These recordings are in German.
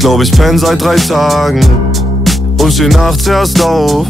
glaub, ich penn seit drei Tagen und steh nachts erst auf.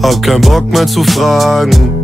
Hab keinen Bock mehr zu fragen,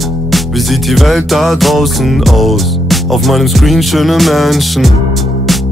wie sieht die Welt da draußen aus? Auf meinem Screen schöne Menschen,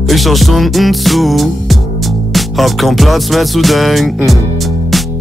ich schau Stunden zu. Hab kaum Platz mehr zu denken,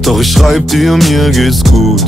doch ich schreib dir, mir geht's gut.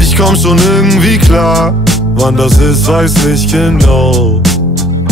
Ich komm schon irgendwie klar, wann das ist, weiß nicht genau.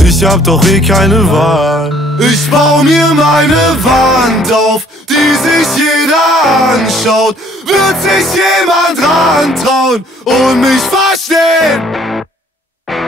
Ich hab doch eh keine Wahl. Bau mir meine Wand auf, die sich jeder anschaut. Wird sich jemand rantrauen und mich verstehen?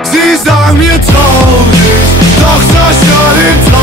Sie sagen mir trau nicht, doch zerstör den Traum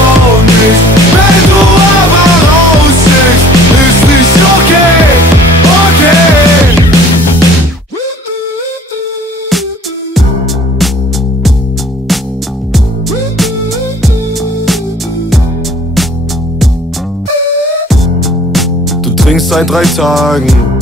trinkst seit drei Tagen,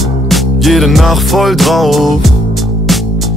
jede Nacht voll drauf.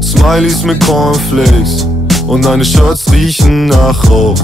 Smileys mit Cornflakes und deine Shirts riechen nach Rauch.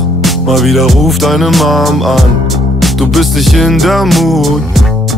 Mal wieder ruft deine Mom an, du bist nicht in der Mut.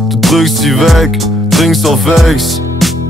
Du drückst sie weg, trinkst auf Ex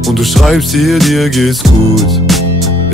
und du schreibst ihr, dir geht's gut.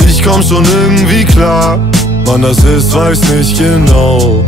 Ich komm schon irgendwie klar, wann das ist, weiß nicht genau.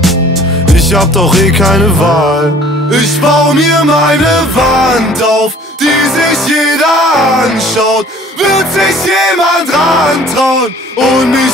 Ich hab doch eh keine Wahl. Ich bau mir meine Wand auf, die sich jeder anschaut. Wird sich jemand rantrauen und mich